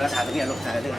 แล้วถ่ายตรงนี้ลูกถ่ายเรื่อง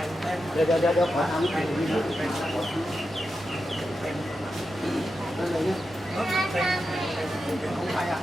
เดี๋ยวเดี๋ยวเดี๋ยวเดี๋ยวขอทางนี้เป็นนี่เป็นอะไรเนี่ยเป็นของใครอะ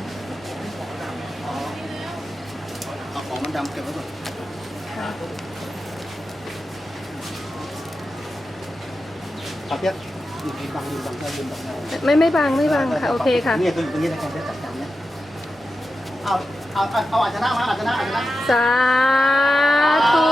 เอาของมันดำเก็บไว้ก่อนครับเพี้ยอยู่ที่บังอยู่บังได้ยืนบังได้ไม่ไม่บังไม่บังค่ะ โอเคค่ะเนี่คือตรงนี้นะครับได้จัดจำเนี่ยเอา เอาเอาเอาอาจจะน่ามาอาจจะน่าอาจจะน่าสาธุ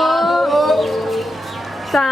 สา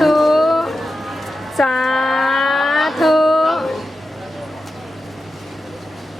ธุสาธุ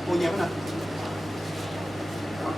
ปูเยี่ยมนะแล้ว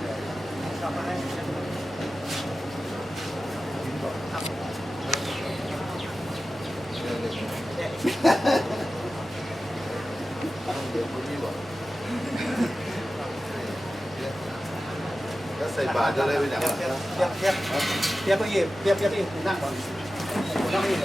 ใส่บาตรก็เลยไปอย่างเทียบเทียบเทียบเทียบก็เยี่ยมเทียบเทียบเทียบนั่งก่อนนั่งนี่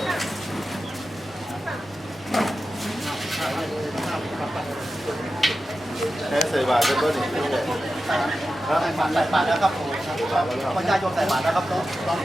แค่ใส่บาตรก็นี่ใส่บาตรใส่บาตรแล้วครับผมครับประชาชนใส่บาตรแล้วครับต้องต้อง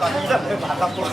ตอนนี้เริ่มใส่บาตรครับผม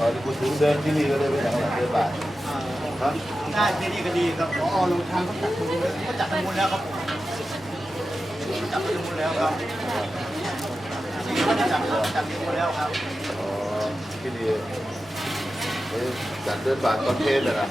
ตอนที่กูถึงเดินที่นี่ก็เลยไปอย่างหลังเดินบาตร ครับได้ที่นี่ก็ดีครับพอลงทางเขาจัดทำบุญเขาจัดทำบุญแล้วครับผมจัดทำบุญแล้วครับที่เขาจัดจัดทำบุญแล้วครับอ๋อที่นี่ไปจัดเดินบาตรตอนเพลนนะ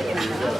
คืนเหร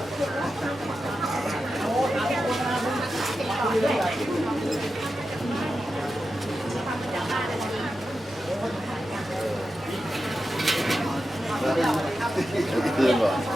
อ